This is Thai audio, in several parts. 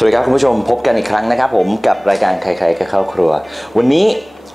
สวัสดีครับคุณผู้ชมพบกันอีกครั้งนะครับผมกับรายการใครๆก็เข้าครัว วันนี้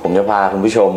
ผมจะพาคุณผู้ชม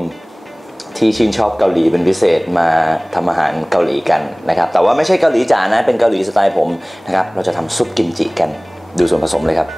ที่ชื่นชอบเกาหลีเป็นพิเศษมาทำอาหารเกาหลีกันนะครับแต่ว่าไม่ใช่เกาหลีจ๋านะเป็นเกาหลีสไตล์ผมนะครับเราจะทำซุปกิมจิกันดูส่วนผสมเลยครับ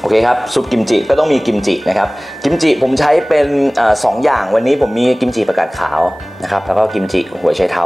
โอเคครับซุปกิมจิก็ต้องมีกิมจินะครับกิมจิผมใช้เป็นอสองอย่างวันนี้ผมมีกิมจิประกาศขาวนะครับแล้วก็กิมจิหัวไชเท้า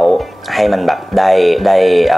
ให้มันแบบได้ได้เ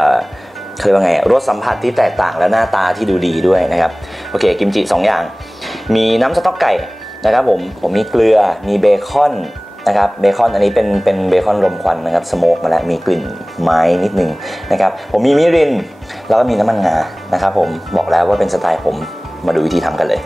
คือว่าไงรสสัมผัสที่แตกต่างและหน้าตาที่ดูดีด้วยนะครับ อเคกิมจิ2อย่าง มีน้ำสต๊อกไก่นะครับผมผมมีเกลือมีเบคอนนะครับเบคอนอันนี้เป็นเป็นเบคอนรมควันนะครับสโมกมาแล้วมีกลิ่นไม้นิดนึงนะครับผมมีมิรินแล้วก็มีน้ำมันงานะครับผมบอกแล้วว่าเป็นสไตล์ผมมาดูวิธีทำกันเลย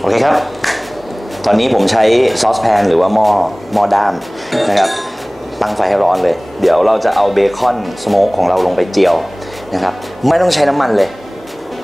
โอเคครับ ตอนนี้ผมใช้ซอสแพนหรือว่าหม้อหม้อด้ามนะครับ ตั้งไฟให้ร้อนเลย เดี๋ยวเราจะเอาเบคอนสโมกของเราลงไปเจียวนะครับไม่ต้องใช้น้ำมันเลย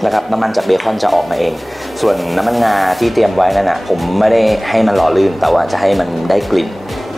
นะครับน้ำมันจากเบคอนจะออกมาเอง ส่วนน้ำมันงาที่เตรียมไว้นั่นนะผมไม่ได้ให้มันหล่อลื่น แต่ว่าจะให้มันได้กลิ่น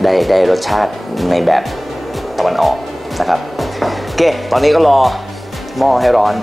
ได้ได้รสชาติในแบบตะวันออกนะครับโอเคตอนนี้ก็รอหม้อให้ร้อน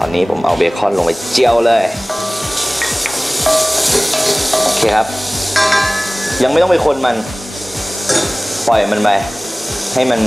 ตอนนี้ผมเอาเบคอนลงไปเจียวเลยโอเคครับ ยังไม่ต้องไปคนมัน ปล่อยมันไป ให้มัน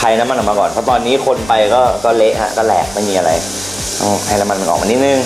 คายน้ำมันออกมาก่อน เพราะตอนนี้คนไปก็ก็เละฮะก็แหลกไม่มีอะไรต้องให้น้ำมันมันออกมานิดนึง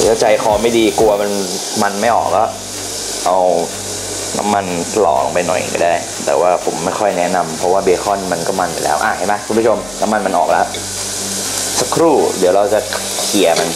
เดี๋ยวใจคอไม่ดีกลัวมันมันไม่ออกก็เอาน้ำมันหล่อลงไปหน่อยก็ได้ แต่ว่าผมไม่ค่อยแนะนำเพราะว่าเบคอนมันก็มันไปแล้วอะเห็นไหมคุณผู้ชมน้ำมันมันออกแล้ว สักครู่เดี๋ยวเราจะเขี่ยมัน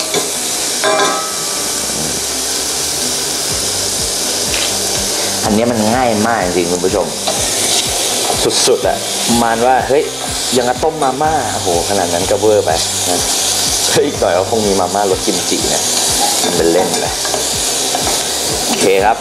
อันนี้มันง่ายมากจริงคุณผู้ชม สุดๆอะประมาณว่าเฮ้ยยังกับต้มมาม่าโอ้โหขนาดนั้นก็เวอร์ไปนะเฮ้ยอีกหน่อยก็คงมีมาม่ารสกิมจิเนี่ยมันเป็นเล่นเลยโอเคครับ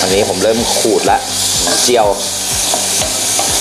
อันนี้ผมเริ่มขูดละเจียว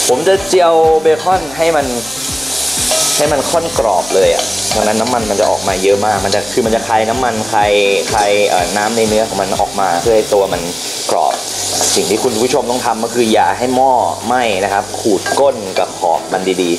ผมจะเจียวเบคอนให้มัน ให้มันค่อนกรอบเลยอะดังนั้นน้ำมันมันจะออกมาเยอะมาก มันจะคือมันจะคายน้ำมันคายคายน้ำในเนื้อของมันออกมาเพื่อให้ตัวมันกรอบ สิ่งที่คุณผู้ชมต้องทำก็คืออย่าให้หม้อไหม้นะครับ ขูดก้นกับขอบมันดี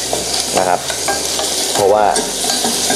ๆนะครับ เพราะว่า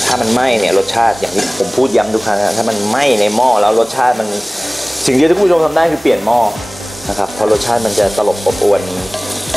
ถ้ามันไหม้เนี่ยรสชาติอย่างที่ผมพูดย้ำทุกครั้งนะถ้ามันไหม้ในหม้อแล้วรสชาติมันสิ่งเดียวที่คุณผู้ชมทำได้คือเปลี่ยนหม้อนะครับเพราะรสชาติมันจะตลบอบอวน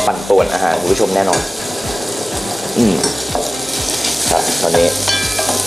ปั่นป่วนอาหารคุณผู้ชมแน่นอน อืมครับตอนนี้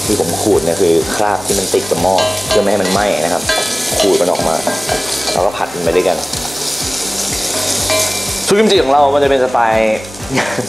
ที่ผมขูดเนี่ยคือคราบที่มันติดกับหม้อเพื่อไม่ให้มันไหม้นะครับ ขูดมันออกมาเราก็ผัดมันไปด้วยกันซุปกิมจิของเรา มันจะเป็นสไตล์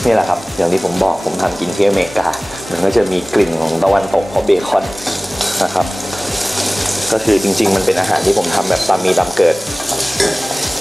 นี่แหละครับ อย่างที่ผมบอกผมทำกินที่อเมริกา มันก็จะมีกลิ่นของตะวันตกของเบคอนนะครับ ก็คือจริง ๆ มันเป็นอาหารที่ผมทำแบบตามมีตามเกิด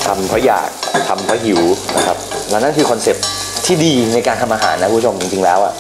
ทำเพราะอยากทำเพราะหิวนะครับ และนั่นคือคอนเซ็ปที่ดีในการทำอาหารนะคุณผู้ชมจริง ๆ แล้วอะ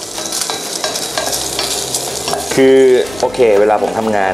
คือโอเค เวลาผมทำงาน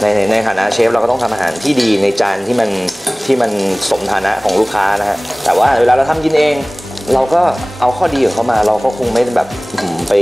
ในในในฐานะเชฟเราก็ต้องทำอาหารที่ดีในจานที่มันที่มันสมฐานะของลูกค้านะฮะแต่ว่าเวลาเราทำกินเอง เราก็เอาข้อดีของเขามา เราก็คงไม่แบบหืมไป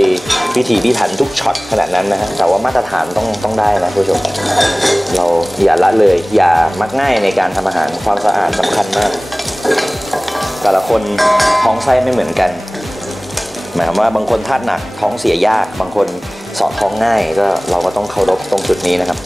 พิถีพิถันทุกช็อตขนาดนั้นนะฮะแต่ว่ามาตรฐานต้องต้องได้นะคุณผู้ชมเราอย่าละเลยอย่ามักง่ายในการทำอาหารความสะอาดสำคัญมาก แต่ละคนท้องไส้ไม่เหมือนกันหมายความว่าบางคนธาตุหนักท้องเสียยากบางคนสอดท้องง่ายก็เราก็ต้องเคารพตรงจุดนี้นะครับ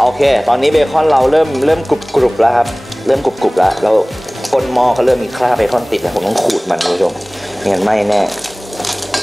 โอเค ตอนนี้เบคอนเราเริ่มเริ่มกรุบกรุบแล้วครับ เริ่มกรุบกรุบแล้ว เราก้นหม้อเขาเริ่มมีคราบเบคอนติดแล้วผมต้องขูดมันคุณผู้ชมไม่งั้นไหม่แน่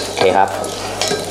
โอเคครับ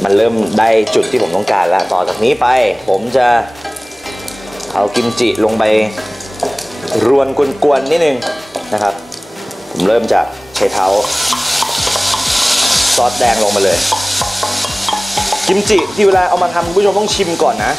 มันเริ่มได้จุดที่ผมต้องการแล้ว ต่อจากนี้ไปผมจะเอากิมจิลงไปรวนกวนๆนิดนึงนะครับ ผมเริ่มจากใช้เท้าซอสแดงลงมาเลย กิมจิที่เวลาเอามาทำคุณผู้ชมต้องชิมก่อนนะ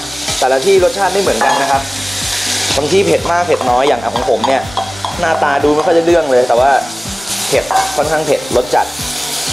แต่ละที่รสชาติไม่เหมือนกันนะครับบางที่เผ็ดมากเผ็ดน้อยอย่างของผมเนี่ย หน้าตาดูไม่ค่อยจะเรื่องเลย แต่ว่าเผ็ดค่อนข้างเผ็ดรสจัด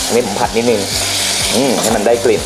อันนี้ผมผัดนิดนึงอืมให้มันได้กลิ่น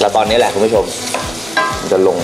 แล้วตอนนี้แหละคุณผู้ชมจะลง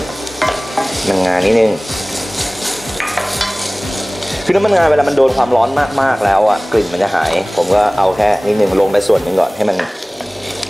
มันงานนิดนึงคือน้ำมันงาเวลามันโดนความร้อนมากๆแล้วอะกลิ่นมันจะหาย ผมก็เอาแค่นิดนึงลงไปส่วนหนึ่งก่อนให้มัน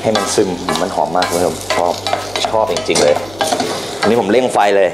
ให้มันซึมมันหอมมากคุณผู้ชมชอบชอบจริงๆเลย อันนี้ผมเร่งไฟเลย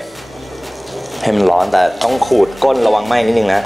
ให้มันร้อนแต่ต้องขูดก้นระวังไหม้นิดนึงนะ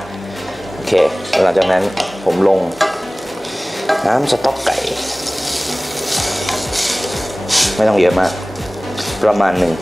โอเค หลังจากนั้นผมลง น้ำสต๊อกไก่ ไม่ต้องเยอะมาก ประมาณหนึ่ง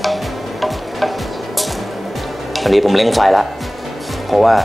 ตอนนี้ผมเร่งไฟละ เพราะว่า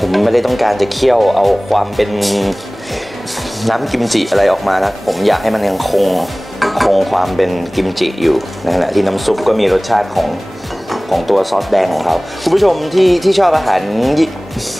ผมไม่ได้ต้องการจะเคี่ยวเอาความเป็นน้ำกิมจิอะไรออกมานะ ผมอยากให้มันยังคง คงความเป็นกิมจิอยู่ในขณะที่น้ำซุปก็มีรสชาติของของตัวซอสแดงของเขาคุณผู้ชมที่ที่ชอบอาหารญี่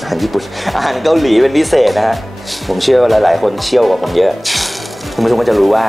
อาหารญี่ปุ่นอาหารเกาหลีเป็นพิเศษนะฮะผมเชื่อว่าหลาย ๆ คนเชี่ยวกว่าผมเยอะ คุณผู้ชมก็จะรู้ว่า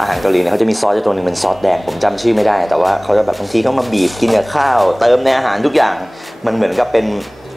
อาหารเกาหลีเนี่ยเขาจะมีซอสตัวหนึ่งเป็นซอสแดงผมจำชื่อไม่ได้ แต่ว่าเขาจะแบบบางทีเขามาบีบกินกับข้าว เติมในอาหารทุกอย่างมันเหมือนกับเป็น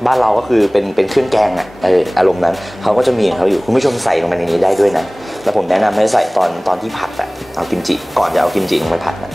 บ้านเราก็คือเป็นเป็นเครื่องแกงอะเอออารมณ์นั้นเขาก็จะมีของเขาอยู่คุณผู้ชมใส่ลงไปในนี้ได้ด้วยนะแล้วผมแนะนำให้ใส่ตอนตอนที่ผัดอะเอากิมจิก่อนจะเอากิมจิลงไปผัดนะ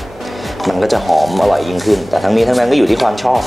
มันก็จะหอมอร่อยยิ่งขึ้น แต่ทั้งนี้ทั้งนั้นก็อยู่ที่ความชอบ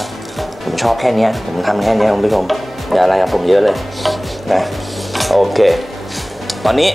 ผมชอบแค่นี้ผมทำแค่นี้คุณผู้ชมอย่าอะไรกับผมเยอะเลยนะโอเค ตอนนี้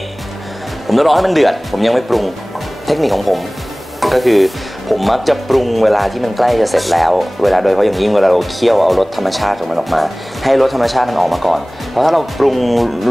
ผมจะรอให้มันเดือด ผมยังไม่ปรุงเทคนิคของผม ก็คือ ผมมักจะปรุงเวลาที่มันใกล้จะเสร็จแล้ว เวลาโดยเฉพาะอย่างยิ่งเวลาเราเคี่ยวเอารสธรรมชาติของมันออกมา ให้รสธรรมชาติมันออกมาก่อน เพราะถ้าเราปรุง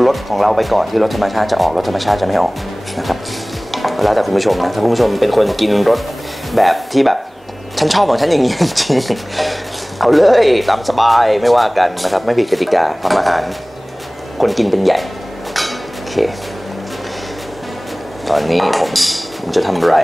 รสของเราไปก่อนที่รสธรรมชาติจะออกรสธรรมชาติจะไม่ออกนะครับแล้วแต่คุณผู้ชมนะถ้าคุณผู้ชมเป็นคนกินรสแบบที่แบบฉันชอบของฉันอย่างนี้จริงเอาเลยตามสบายไม่ว่ากันนะครับ ไม่ผิดกติกาทำอาหาร คนกินเป็นใหญ่โอเค ตอนนี้ผมผมจะทำอะไร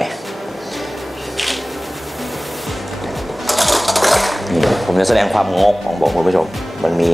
นี่ผมจะแสดงความงกของผมคุณผู้ชม มันมี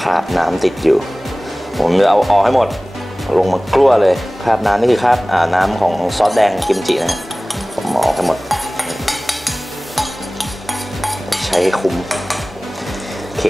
คราบน้ำติดอยู่ ผมจะเอาออกให้หมด ลงมากลั้วเลยคราบน้ำนี่คือคราบอ่าน้ำของซอสแดงกิมจินะผมออกให้หมด ใช้คุ้มโอเค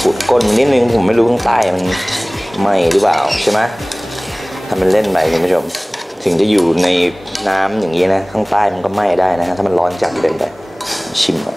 ขุดก้นนิดนึงผมไม่รู้ข้างใต้มันไหมหรือเปล่าใช่ไหมถ้ามันเล่นไปคุณผู้ชม ถึงจะอยู่ในน้ำอย่างนี้นะ ข้างใต้มันก็ไหม้ได้นะฮะถ้ามันร้อนจัดเกินไปชิมก่อน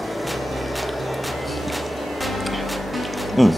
อืม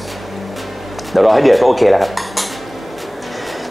เดี๋ยวรอให้เดือดก็โอเคแล้วครับ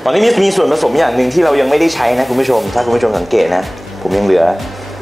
ตอนนี้มีมีส่วนผสมอย่างหนึ่งที่เรายังไม่ได้ใช้นะคุณผู้ชม ถ้าคุณผู้ชมสังเกตนะ ผมยังเหลือ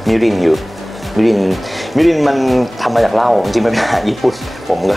มิรินอยู่ มิริน มิรินมันทำมาจากเหล้าจริงๆมันเป็นอาหารญี่ปุ่น ผมก็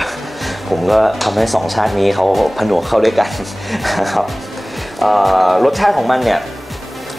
ผมก็ทำให้สองชาตินี้เขาผนวกเข้าด้วยกันนะครับรสชาติของมันเนี่ย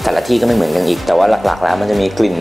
แต่ละที่ก็ไม่เหมือนกันอีก แต่ว่าหลักๆ แล้วมันจะมีกลิ่น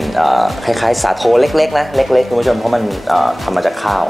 คล้ายๆ สาโทเล็กๆนะเล็กๆคุณผู้ชมเพราะมันเอ่อทำมาจากข้าว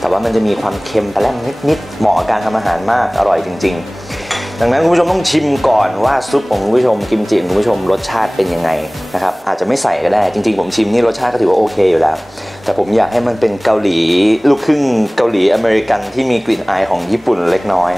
แต่ว่ามันจะมีความเค็มปลาแรมนิดๆเหมาะกับการทำอาหารมากอร่อยจริง ๆ ดังนั้นคุณผู้ชมต้องชิมก่อนว่าซุปของคุณผู้ชมกิมจิของคุณผู้ชมรสชาติเป็นยังไงนะครับอาจจะไม่ใส่ก็ได้จริง ๆ ผมชิมนี่รสชาติก็ถือว่าโอเคอยู่แล้วแต่ผมอยากให้มันเป็นเกาหลีลูกครึ่งเกาหลีอเมริกันที่มีกลิ่นอายของญี่ปุ่นเล็กน้อย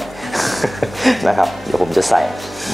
นะครับ เดี๋ยวผมจะใส่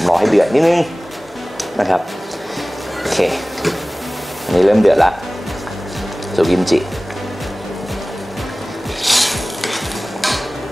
รอให้เดือดนิดนึงนะครับ โอเคอันนี้เริ่มเดือดละสุกิมจิ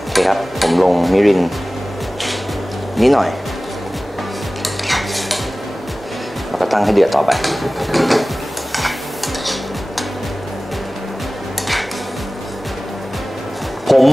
โอเคครับ ผมลงมิรินนิดหน่อยแล้วก็ตั้งให้เดือดต่อไปผม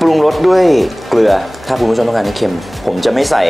ปรุงรสด้วยเกลือ ถ้าคุณผู้ชมต้องการให้เค็ม ผมจะไม่ใส่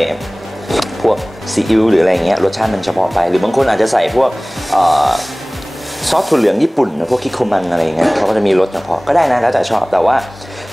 พวกซีอิ๊วหรืออะไรเงี้ยรสชาติมันเฉพาะไป หรือบางคนอาจจะใส่พวกอซอสถั่วเหลืองญี่ปุ่นพวกคิโคมันอะไรเงี้ยเขาก็จะมีรสเฉพาะก็ได้นะแล้วแต่ชอบแต่ว่า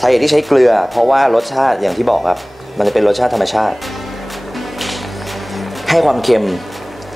สาเหตุที่ใช้เกลือ เพราะว่ารสชาติอย่างที่บอกครับ มันจะเป็นรสชาติธรรมชาติ ให้ความเค็ม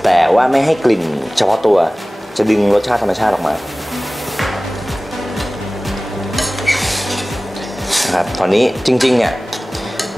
แต่ว่าไม่ให้กลิ่นเฉพาะตัวจะดึงรสชาติธรรมชาติออกมาครับตอนนี้จริงๆเนี่ย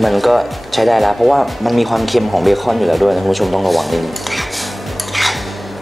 มันก็ใช้ได้แล้ว เพราะว่ามันมีความเค็มของเบคอนอยู่แล้วด้วยนะคุณผู้ชมต้องระวังนิดนึง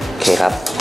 โอเคครับ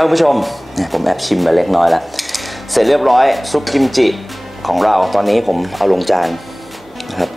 ครับผู้ชมเนี่ยผมแอบชิมมาเล็กน้อยแล้ว เสร็จเรียบร้อยซุปกิมจิของเราตอนนี้ผมเอาลงจานนะครับ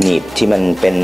หนีบที่มันเป็น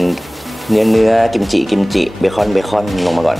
เนื้อเนื้อกิมจิกิมจิเบคอนเบคอนลงมาก่อน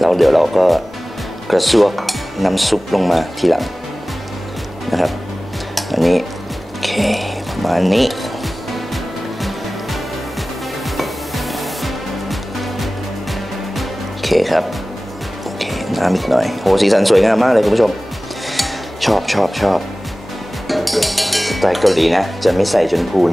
แล้วเดี๋ยวเราก็กระซวกน้ำซุปลงมาทีหลังนะครับ อันนี้โอเคประมาณนี้โอเคครับ น้ำอีกหน่อยโหสีสันสวยงามมากเลยคุณผู้ชม ชอบชอบชอบสไตล์เกาหลีนะ จะไม่ใส่จนพูน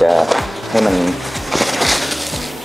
จะให้มัน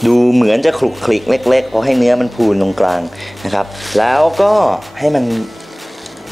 ดูเหมือนจะคลุกคลิกเล็กๆเพราะให้เนื้อมันพูนตรงกลางนะครับ แล้วก็ให้มัน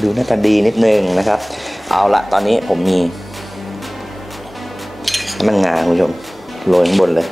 ดูหน้าตาดีนิดนึงนะครับ เอาละตอนนี้ผมมีมันงาคุณผู้ชมโรยข้างบนเลย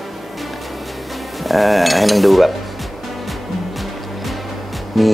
อ่าให้มันดูแบบ มี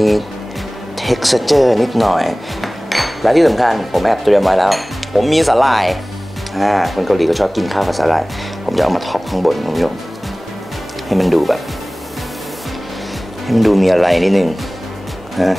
texture นิดหน่อย และที่สำคัญผมแอบเตรียมไว้แล้ว ผมมีสาหร่ายอ่าคนเกาหลีก็ชอบกินข้าวกับสาหร่าย ผมจะเอามาท็อปข้างบนคุณผู้ชมให้มันดูแบบ ให้มันดูมีอะไรนิดนึงนะ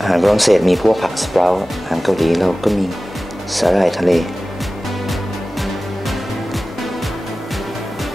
อาหารฝรั่งเศสมีพวกผักสเปราอาหารเกาหลีเราก็มีสาหร่ายทะเล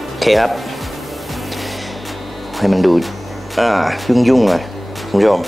โอเคครับ ให้มันดู อ่ายุ่งยุ่งๆเลยคุณผู้ชม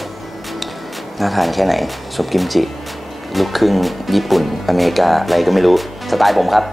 น่าทานแค่ไหนซุปกิมจิ ลูกครึ่งญี่ปุ่นอเมริกา อะไรก็ไม่รู้ สไตล์ผมครับ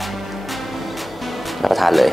รับประทานเลย